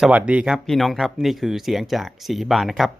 สวัสดีครับพี่น้องครับนี่คือเสียงจากศรีบาลนะครับ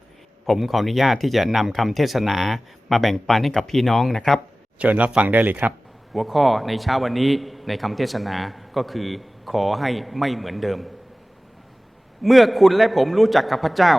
ผมขออนุญาตที่จะนำคำเทศนามาแบ่งปันให้กับพี่น้องนะครับ เชิญรับฟังได้เลยครับ หัวข้อในเช้าวันนี้ในคำเทศนาก็คือขอให้ไม่เหมือนเดิม เมื่อคุณและผมรู้จักกับพระเจ้า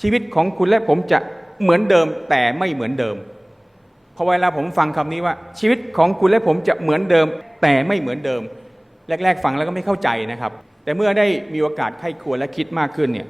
ชีวิตของคุณและผมจะเหมือนเดิมแต่ไม่เหมือนเดิมพอเวลาผมฟังคำนี้ว่า ชีวิตของคุณและผมจะเหมือนเดิม แต่ไม่เหมือนเดิม แรก ๆ ฟังแล้วก็ไม่เข้าใจนะครับ แต่เมื่อได้มีโอกาสไข้ควรและคิดมากขึ้นเนี่ย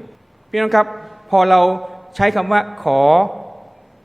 พี่น้องครับพอเราใช้คำว่าขอ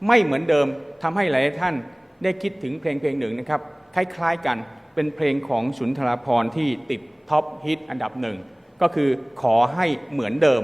ไม่เหมือนเดิมทำให้หลายท่านได้คิดถึงเพลงเพลงหนึ่งนะครับคล้ายๆกันเป็นเพลงของสุนทรภรที่ติดท็อปฮิตอันดับหนึ่งก็คือขอให้เหมือนเดิม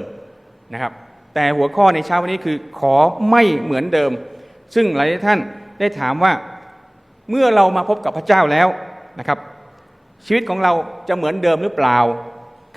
นะครับแต่หัวข้อในเช้าวันนี้คือขอไม่เหมือนเดิม ซึ่งหลายท่านได้ถามว่าเมื่อเรามาพบกับพระเจ้าแล้วนะครับ ชีวิตของเราจะเหมือนเดิมหรือเปล่า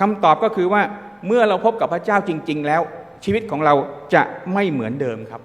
คำตอบก็คือว่าเมื่อเราพบกับพระเจ้าจริง ๆ แล้ว ชีวิตของเราจะไม่เหมือนเดิมครับ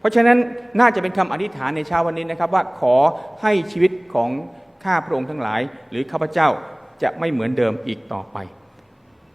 เพราะฉะนั้นน่าจะเป็นคำอธิษฐานในเช้าวันนี้นะครับว่าขอให้ชีวิตของข้าพระองค์ทั้งหลาย หรือข้าพเจ้าจะไม่เหมือนเดิมอีกต่อไป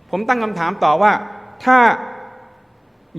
ผมตั้งคำถามต่อว่าถ้า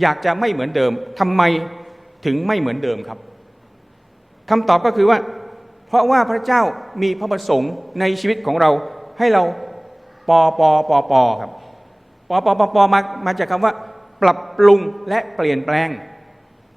อยากจะไม่เหมือนเดิมทำไมถึงไม่เหมือนเดิมครับคำตอบก็คือว่า ราะว่าพระเจ้ามีพระประสงค์ในชีวิตของเราให้เราปอปอปอปอครับปอปอปอปอมามาจากคำว่า ปรับปรุงและเปลี่ยนแปลง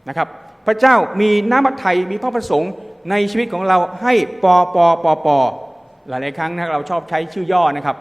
นะครับ พระเจ้ามีน้ำพระทัยมีพระประสงค์ในชีวิตของเราให้ปอปอปอปอหลายๆครั้งนะเราชอบใช้ชื่อย่อนะครับ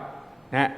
นะ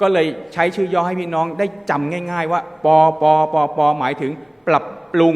ก็เลยใช้ชื่อย่อให้พี่น้องได้จำง่าย ๆ ว่าปอปอปอปอหมายถึงปรับปรุง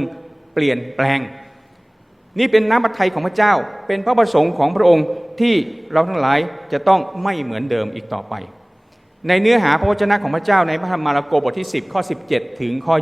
เปลี่ยนแปลง นี่เป็นน้ำพระทัยของพระเจ้า เป็นพระประสงค์ของพระองค์ที่เราทั้งหลายจะต้องไม่เหมือนเดิมอีกต่อไป ในเนื้อหาพระวจนะของพระเจ้าในพระธรรมมาระโกบทที่ 10 ข้อ 17 ถึงข้อ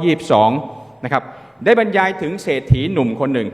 22 นะครับ ได้บรรยายถึงเศรษฐีหนุ่มคนหนึ่ง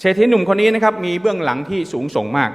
เศรษฐีหนุ่มคนนี้นะครับมีเบื้องหลังที่สูงส่งมาก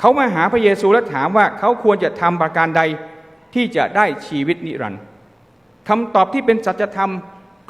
เขามาหาพระเยซูและถามว่าเขาควรจะทำประการใดที่จะได้ชีวิตนิรันดร์คำตอบที่เป็นสัจธรรม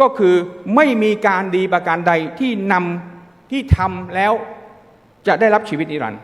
ก็คือไม่มีการดีประการใดที่นำ ที่ทำแล้วจะได้รับชีวิตนิรันดร์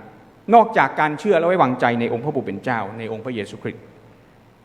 นอกจากการเชื่อและไว้วางใจในองค์พระผู้เป็นเจ้า ในองค์พระเยซูคริสต์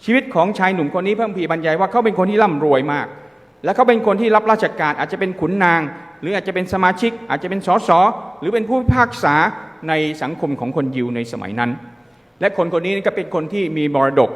ชีวิตของชายหนุ่มคนนี้เพิ่มพีบรรยายว่าเขาเป็นคนที่ร่ำรวยมาก และเขาเป็นคนที่รับราชการอาจจะเป็นขุนนาง หรืออาจจะเป็นสมาชิก อาจจะเป็นสสหรือเป็นผู้พิพากษาในสังคมของคนยิวในสมัยนั้น และคนคนนี้ก็เป็นคนที่มีมรดก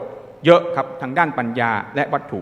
เยอะครับทางด้านปัญญาและวัตถุ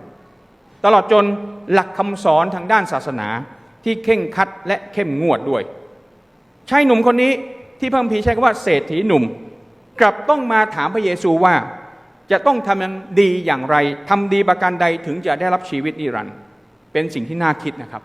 ตลอดจนหลักคำสอนทางด้านศาสนา ที่เข่งคัดและเข้มงวดด้วยชายหนุ่มคนนี้ที่พระคัมภีร์ใช้คำว่าเศรษฐีหนุ่ม กลับต้องมาถามพระเยซูว่าจะต้องทำดีอย่างไรทำดีประการใดถึงจะได้รับชีวิตนิรันดร์เป็นสิ่งที่น่าคิดนะครับ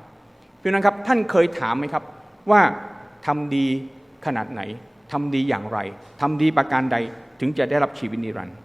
พี่น้องครับท่านเคยถามไหมครับว่าทำดีขนาดไหนทำดีอย่างไรทำดีประการใดถึงจะได้รับชีวิตนิรันดร์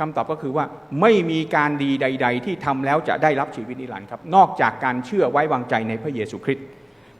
คำตอบก็คือว่าไม่มีการดีใด ๆ ที่ทำแล้วจะได้รับชีวิตนิรันดร์ครับนอกจากการเชื่อไว้วางใจในพระเยซูคริสต์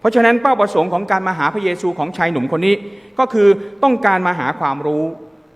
เพราะฉะนั้นเป้าประสงค์ของการมาหาพระเยซูของชายหนุ่มคนนี้ ก็คือต้องการมาหาความรู้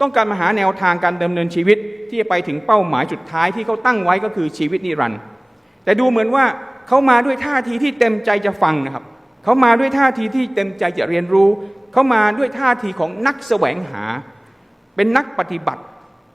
ต้องการมาหาแนวทางการดำเนินชีวิตที่จะไปถึงเป้าหมายสุดท้ายที่เขาตั้งไว้ก็คือชีวิตนิรันดร์แต่ดูเหมือนว่าเขามาด้วยท่าทีที่เต็มใจจะฟังนะครับเขามาด้วยท่าทีที่เต็มใจจะเรียนรู้ เขามาด้วยท่าทีของนักแสวงหา เป็นนักปฏิบัติ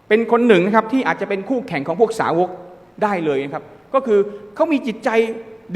เป็นคนหนึ่งนะครับที่อาจจะเป็นคู่แข่งของพวกสาวกได้เลยนะครับ ก็คือเขามีจิตใจ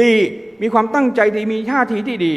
ดีมีความตั้งใจดีมีท่าทีที่ดี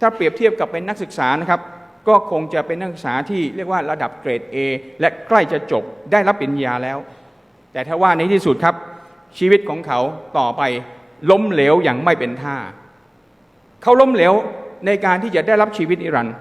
ถ้าเปรียบเทียบกับเป็นนักศึกษานะครับ ก็คงจะเป็นนักศึกษาที่เรียกว่าระดับเกรด A และใกล้จะจบได้รับปริญญาแล้ว แต่ถ้าว่าในที่สุดครับชีวิตของเขาต่อไปล้มเหลวอย่างไม่เป็นท่า เขาล้มเหลวในการที่จะได้รับชีวิตนิรันดร์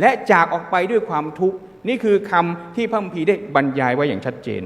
และจากออกไปด้วยความทุกข์ นี่คือคำที่พระคัมภีร์ได้บรรยายไว้อย่างชัดเจน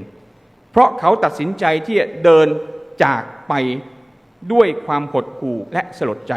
เพราะเขาตัดสินใจที่จะเดินจากไปด้วยความหดหู่และสลดใจ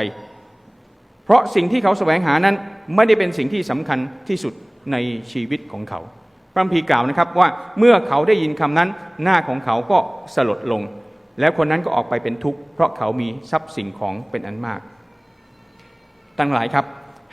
เพราะสิ่งที่เขาแสวงหานั้นไม่ได้เป็นสิ่งที่สำคัญที่สุดในชีวิตของเขา พระคัมภีร์กล่าวนะครับว่าเมื่อเขาได้ยินคำนั้นหน้าของเขาก็สลดลง แล้วคนนั้นก็ออกไปเป็นทุกข์เพราะเขามีทรัพย์สิ่งของเป็นอันมากตั้งหลายครับ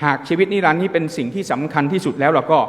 หากชีวิตนิรันดร์นี้เป็นสิ่งที่สำคัญที่สุดแล้วเราก็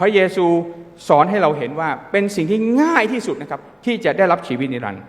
พระเยซูสอนให้เราเห็นว่าเป็นสิ่งที่ง่ายที่สุดนะครับที่จะได้รับชีวิตนิรันดร์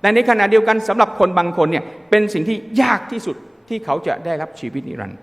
แต่ในขณะเดียวกันสำหรับคนบางคนเนี่ยเป็นสิ่งที่ยากที่สุดที่เขาจะได้รับชีวิตนิรันดร์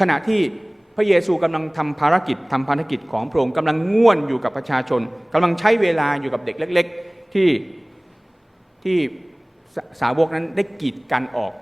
ขณะที่พระเยซูกำลังทำภารกิจทำภารกิจของพระองค์กำลังง่วนอยู่กับประชาชนกำลังใช้เวลาอยู่กับเด็กเล็ก ๆ ที่ที่สสาวกนั้นได้กีดกันออก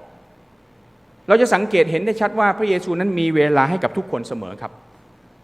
เราจะสังเกตเห็นได้ชัดว่าพระเยซูนั้นมีเวลาให้กับทุกคนเสมอครับ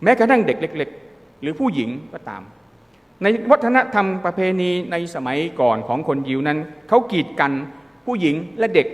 แม้กระทั่งเด็กเล็ก ๆ หรือผู้หญิงก็ตาม ในวัฒนธรรมประเพณีในสมัยก่อนของคนยิวนั้น เขากีดกันผู้หญิงและเด็ก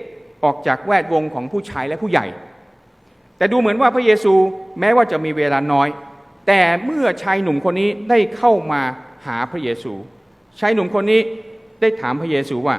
ออกจากแวดวงของผู้ชายและผู้ใหญ่ แต่ดูเหมือนว่าพระเยซูแม้ว่าจะมีเวลาน้อย แต่เมื่อชายหนุ่มคนนี้ได้เข้ามาหาพระเยซู ชายหนุ่มคนนี้ได้ถามพระเยซูว่า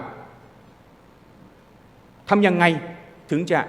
ทำยังไงถึงจะ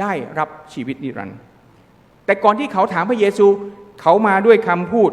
ได้รับชีวิตนิรันดร์ แต่ก่อนที่เขาถามพระเยซู เขามาด้วยคำพูด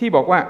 ที่บอกว่า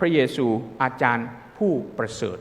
พระเยซูอาจารย์ผู้ประเสริฐ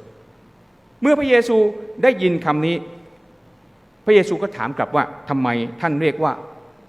เมื่อพระเยซูได้ยินคำนี้ พระเยซูก็ถามกลับว่าทำไมท่านเรียกว่า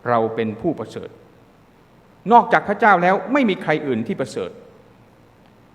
เราเป็นผู้ประเสริฐ นอกจากพระเจ้าแล้วไม่มีใครอื่นที่ประเสริฐ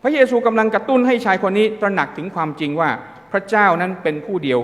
พระเยซูกำลังกระตุ้นให้ชายคนนี้ตระหนักถึงความจริงว่าพระเจ้านั้นเป็นผู้เดียว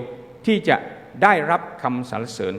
ที่จะได้รับคำสรรเสริญ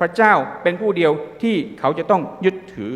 พระเจ้าเป็นผู้เดียวที่เขาจะต้องยึดถือ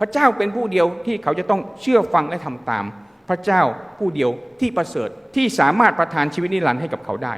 พระเจ้าเป็นผู้เดียวที่เขาจะต้องเชื่อฟังและทำตาม พระเจ้าผู้เดียวที่ประเสริฐที่สามารถประทานชีวิตนิรันดร์ให้กับเขาได้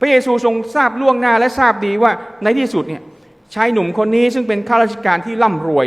พระเยซูทรงทราบล่วงหน้าและทราบดีว่าในที่สุดเนี่ยชายหนุ่มคนนี้ซึ่งเป็นข้าราชการที่ร่ำรวย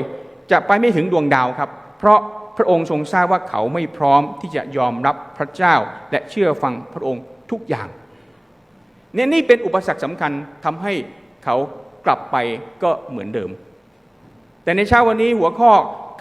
จะไปไม่ถึงดวงดาวครับ เพราะพระองค์ทรงทราบว่าเขาไม่พร้อมที่จะยอมรับพระเจ้าและเชื่อฟังพระองค์ทุกอย่างเนี่ยนี่เป็นอุปสรรคสำคัญทำให้เขา กลับไปก็เหมือนเดิม แต่ในเช้าวันนี้หัวข้อ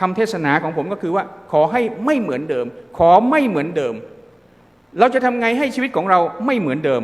คำเทศนาของผมก็คือว่า ขอให้ไม่เหมือนเดิม ขอไม่เหมือนเดิม เราจะทำไงให้ชีวิตของเราไม่เหมือนเดิม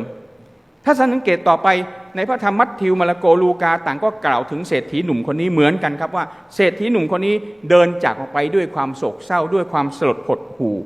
ถ้าสังเกตต่อไปในพระธรรมมัทธิวมาระโกลูกาต่างก็กล่าวถึงเศรษฐีหนุ่มคนนี้เหมือนกันครับว่า เศรษฐีหนุ่มคนนี้เดินจากออกไปด้วยความโศกเศร้าด้วยความสลดหดหู่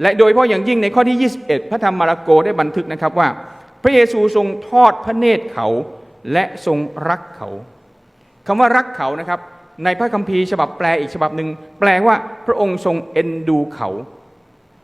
และโดยเฉพาะอย่างยิ่งในข้อที่ 21 พระธรรมมาระโกได้บันทึกนะครับว่า พระเยซูทรงทอดพระเนตรเขา และทรงรักเขาคำว่ารักเขานะครับ ในพระคัมภีร์ฉบับแปลอีกฉบับหนึ่งแปลว่าพระองค์ทรงเอ็นดูเขา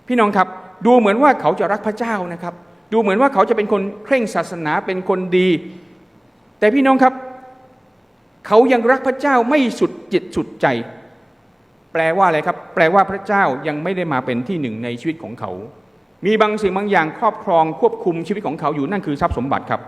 พี่น้องครับ ดูเหมือนว่าเขาจะรักพระเจ้านะครับ ดูเหมือนว่าเขาจะเป็นคนเคร่งศาสนาเป็นคนดี แต่พี่น้องครับ เขายังรักพระเจ้าไม่สุดจิตสุดใจ แปลว่าอะไรครับ แปลว่าพระเจ้ายังไม่ได้มาเป็นที่หนึ่งในชีวิตของเขามีบางสิ่งบางอย่างครอบครองควบคุมชีวิตของเขาอยู่นั่นคือทรัพย์สมบัติครับ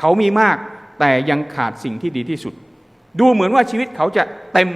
เขามีมาก แต่ยังขาดสิ่งที่ดีที่สุด ดูเหมือนว่าชีวิตเขาจะเต็ม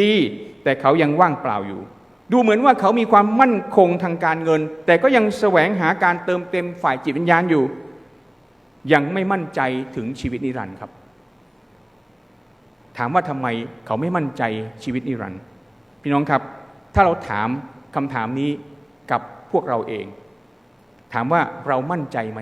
ดี แต่เขายังว่างเปล่าอยู่ ดูเหมือนว่าเขามีความมั่นคงทางการเงิน แต่ก็ยังแสวงหาการเติมเต็มฝ่ายจิตวิญญาณอยู่ ยังไม่มั่นใจถึงชีวิตนิรันดร์ครับ ถามว่าทำไมเขาไม่มั่นใจชีวิตนิรันดร์พี่น้องครับถ้าเราถามคำถามนี้กับพวกเราเอง ถามว่าเรามั่นใจไหม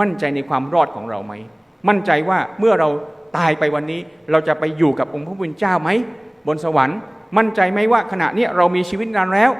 มั่นใจในความรอดของเราไหม มั่นใจว่าเมื่อเราตายไปวันนี้ เราจะไปอยู่กับองค์พระผู้เป็นเจ้าไหมบนสวรรค์ มั่นใจไหมว่าขณะนี้เรามีชีวิตนานแล้ว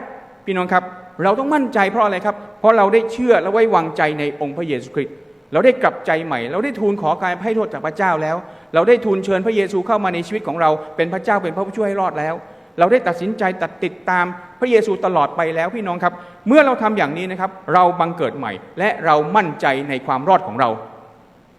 พี่น้องครับ เราต้องมั่นใจเพราะอะไรครับ เพราะเราได้เชื่อและไว้วางใจในองค์พระเยซูคริสต์เราได้กลับใจใหม่ เราได้ทูลขอการให้โทษจากพระเจ้าแล้ว เราได้ทูลเชิญพระเยซูเข้ามาในชีวิตของเราเป็นพระเจ้าเป็นพระผู้ช่วยให้รอดแล้ว เราได้ตัดสินใจตัดติดตามพระเยซูตลอดไปแล้วพี่น้องครับ เมื่อเราทำอย่างนี้นะครับ เราบังเกิดใหม่ และเรามั่นใจในความรอดของเรา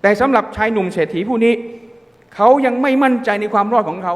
แต่สำหรับชายหนุ่มเศรษฐีผู้นี้ เขายังไม่มั่นใจในความรอดของเขา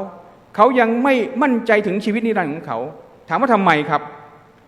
เขายังไม่มั่นใจถึงชีวิตนิรันดร์ของเขา ถามว่าทำไมครับ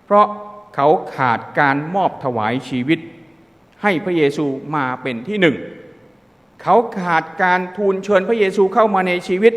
เพราะเขาขาดการมอบถวายชีวิต ให้พระเยซูมาเป็นที่หนึ่ง เขาขาดการทูลเชิญพระเยซูเข้ามาในชีวิต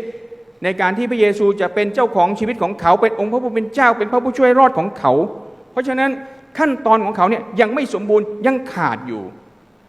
ในการที่พระเยซูจะเป็นเจ้าของชีวิตของเขาเป็นองค์พระผู้เป็นเจ้าเป็นพระผู้ช่วยรอดของเขา เพราะฉะนั้นขั้นตอนของเขาเนี่ยยังไม่สมบูรณ์ยังขาดอยู่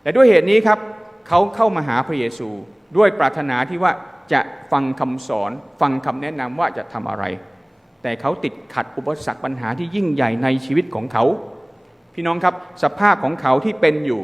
แต่ด้วยเหตุนี้ครับ เขาเข้ามาหาพระเยซูด้วยปรารถนาที่ว่าจะฟังคำสอนฟังคำแนะนำว่าจะทำอะไร แต่เขาติดขัดอุปสรรคปัญหาที่ยิ่งใหญ่ในชีวิตของเขา พี่น้องครับสภาพของเขาที่เป็นอยู่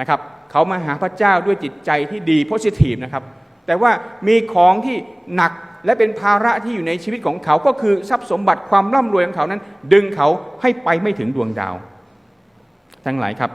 นะครับเขามาหาพระเจ้าด้วยจิตใจที่ดีโพสิทีฟนะครับแต่ว่ามีของที่หนักและเป็นภาระที่อยู่ในชีวิตของเขาก็คือทรัพย์สมบัติความร่ำรวยของเขานั้น ดึงเขาให้ไปไม่ถึงดวงดาว ทั้งหลายครับ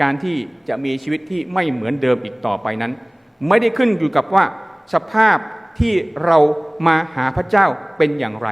การที่จะมีชีวิตที่ไม่เหมือนเดิมอีกต่อไปนั้น ไม่ได้ขึ้นอยู่กับว่าสภาพที่เรามาหาพระเจ้าเป็นอย่างไร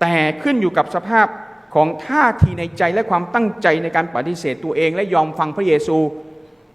แต่ขึ้นอยู่กับสภาพของท่าทีในใจและความตั้งใจในการปฏิเสธตัวเองและยอมฟังพระเยซู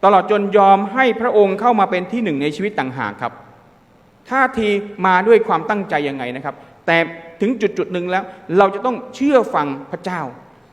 ตลอดจนยอมให้พระองค์เข้ามาเป็นที่หนึ่งในชีวิตต่างหากครับ ท่าทีมาด้วยความตั้งใจยังไงนะครับ แต่ถึงจุดจุดหนึ่งแล้ว เราจะต้องเชื่อฟังพระเจ้า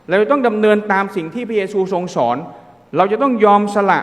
เราจะต้องดำเนินตามสิ่งที่พระเยซูทรงสอน เราจะต้องยอมสละ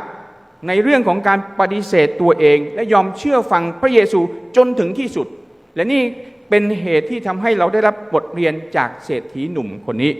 ในเรื่องของการปฏิเสธตัวเอง และยอมเชื่อฟังพระเยซูจนถึงที่สุด และนี่เป็นเหตุที่ทำให้เราได้รับบทเรียนจากเศรษฐีหนุ่มคนนี้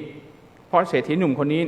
เพราะเศรษฐีหนุ่มคนนี้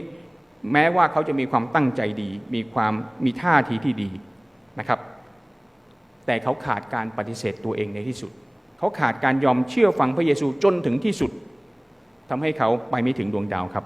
แม้ว่าเขาจะมีความตั้งใจดี มีความมีท่าทีที่ดีนะครับ แต่เขาขาดการปฏิเสธตัวเองในที่สุด เขาขาดการยอมเชื่อฟังพระเยซูจนถึงที่สุดทำให้เขาไปไม่ถึงดวงดาวครับ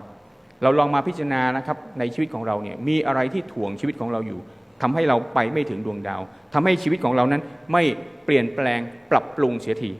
เราลองมาพิจารณานะครับในชีวิตของเราเนี่ยมีอะไรที่ถ่วงชีวิตของเราอยู่ทำให้เราไปไม่ถึงดวงดาวทำให้ชีวิตของเรานั้นไม่เปลี่ยนแปลงปรับปรุงเสียที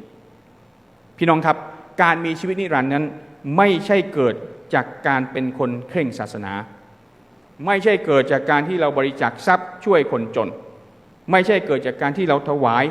พี่น้องครับการมีชีวิตนิรันดร์นั้นไม่ใช่เกิดจากการเป็นคนเคร่งศาสนา ไม่ใช่เกิดจากการที่เราบริจาคทรัพย์ช่วยคนจน ไม่ใช่เกิดจากการที่เราถวาย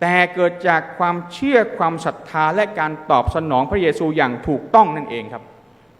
แต่เกิดจากความเชื่อความศรัทธาและการตอบสนองพระเยซูอย่างถูกต้องนั่นเองครับ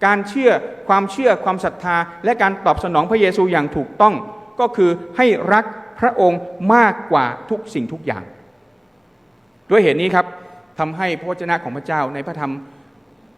การเชื่อความเชื่อความศรัทธา และการตอบสนองพระเยซูอย่างถูกต้องก็คือให้รักพระองค์มากกว่าทุกสิ่งทุกอย่าง ด้วยเหตุนี้ครับทำให้พระวจนะของพระเจ้าในพระธรรม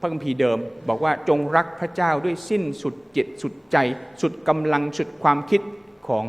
พระคัมภีร์เดิม บอกว่าจงรักพระเจ้าด้วยสิ้นสุดจิตสุดใจ สุดกำลังสุดความคิดของ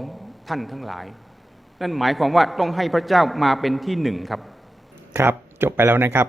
ท่านทั้งหลาย นั่นหมายความว่าต้องให้พระเจ้ามาเป็นที่หนึ่งครับ ครับจบไปแล้วนะครับ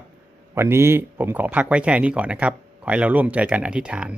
วันนี้ผมขอพักไว้แค่นี้ก่อนนะครับ ขอให้เราร่วมใจกันอธิษฐาน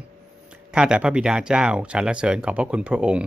ข้าแต่พระบิดาเจ้าสรรเสริญขอบพระคุณพระองค์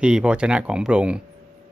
ที่พระวจนะของพระองค์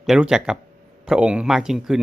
ได้รู้จักกับพระองค์มากยิ่งขึ้น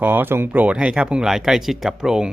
ขอทรงโปรดให้ข้าพงหลายใกล้ชิดกับพระองค์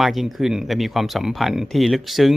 มากยิ่งขึ้น และมีความสัมพันธ์ที่ลึกซึ้ง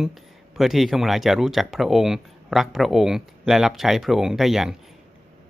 เพื่อที่ข้าพงหลายจะรู้จักพระองค์ รักพระองค์ และรับใช้พระองค์ได้อย่าง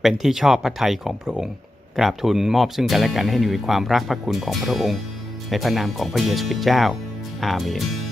เป็นที่ชอบพระทัยของพระองค์ กราบทูลมอบซึ่งกันและกันให้มีความรักพระคุณของพระองค์ ในพระนามของพระเยซูคริสต์เจ้า อาเมน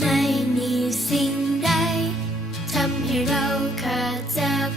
ไม่มีสิ่งใดทำให้เราขาดจาก